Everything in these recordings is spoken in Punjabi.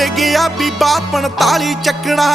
ਗਿਆ ਬੀਬਾ 45 ਚੱਕਣਾ।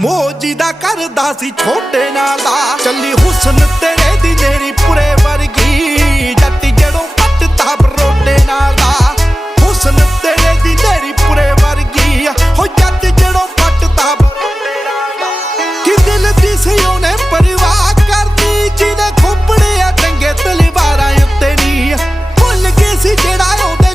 ਮੋਜੀ ਦਾ ਕਰਦਾ ਸੀ ਛੋਟੇ ਨਾਲ ਦਾ। ਚੱਲੀ ਹੁਸਨ ਤੇਰੇ ਦੀ ਨੇਰੀ ਪੁਰੇ ਵਰਗੀ। ਜੱਟ ਜੜੋਂ ਪੱਟਦਾ ਬਰੋਟੇ ਨਾਲ ਦਾ। ਹੁਸਨ ਤੇਰੇ ਦੀ ਨੇਰੀ ਪੁਰੇ ਵਰਗੀ। ਹੋ ਜੱਟ ਜੜੋਂ ਪੱਟਦਾ ਬਰੋਟੇ ਨਾਲ ਦਾ। ਕਿ ਦਿਲ ਦੀ ਸੀ ਉਹਨੇ ਪਰਵਾਹ ਕਰਦੀ, ਜਿਹਨੇ ਖੋਪੜੇ ਆ ਟੰਗੇ ਤਲਵਾਰਾਂ ਉੱਤੇ ਨਹੀਂ ਭੁੱਲ ਗਈ ਸੀ ਜਿਹੜਾ ਉਹਦੇ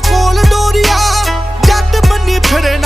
ਕੋਲ ਡੋਰੀਆ। ਜੱਟ ਬੰਨੀ ਫਿਰੇ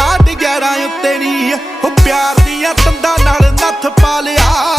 ਉੱਤੇ ਨਹੀਂ ਉਹ ਪਿਆਰ ਦੀਆਂ ਤੰਦਾਂ ਨਾਲ ਨੱਥ ਪਾ ਲਿਆ।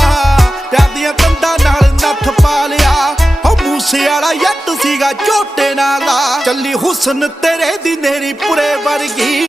ਪਿਆਰ ਦੀਆਂ ਤੰਦਾਂ ਨਾਲ ਨੱਥ ਪਾ ਲਿਆ। ਉਹ ਮੂਸੇ ਵਾਲਾ ਜੱਟ ਸੀਗਾ ਝੋਟੇ ਨਾਲ ਦਾ ਚੱਲੀ ਹੁਸਨ ਤੇਰੇ ਦੀ ਨੇਰੀ ਪੁਰੇ ਵਰਗੀ।